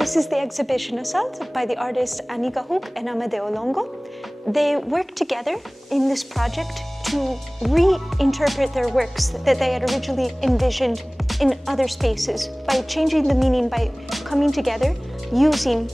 This is the exhibition Assalt by the artists Anica Huck and Amedeo Longo. They worked together in this project to reinterpret their works that they had originally envisioned in other spaces by changing the meaning by coming together using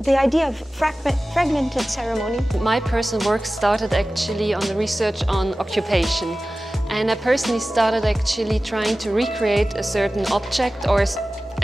the idea of fragment, fragmented ceremony. My personal work started actually on the research on occupation. And I personally started actually trying to recreate a certain object or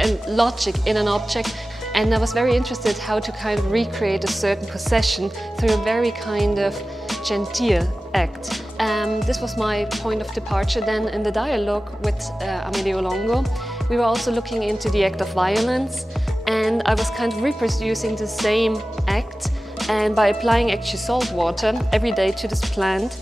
a logic in an object and I was very interested how to kind of recreate a certain possession through a very kind of genteel act. Um, this was my point of departure then in the dialogue with uh, Amedeo Longo. We were also looking into the act of violence and I was kind of reproducing the same act and by applying actually salt water every day to this plant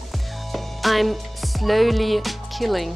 I'm slowly killing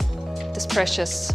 this precious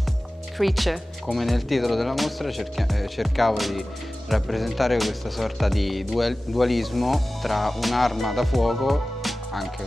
creature. Come nel titolo della mostra cerca eh, cercavo di rappresentare questa sorta di dual dualismo tra un'arma da fuoco, anche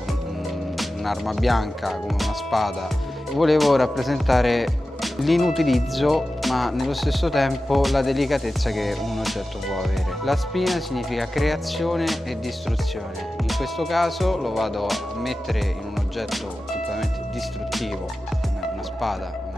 un'arma un, bianca come una spada. Volevo rappresentare l'inutilizzo ma nello stesso tempo la delicatezza che un oggetto può avere. La spina significa creazione e distruzione. In questo caso lo vado a mettere in un oggetto completamente distruttivo, come una spada,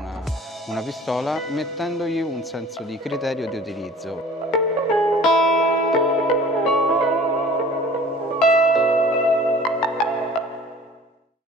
una pistola, mettendogli un senso di criterio di utilizzo.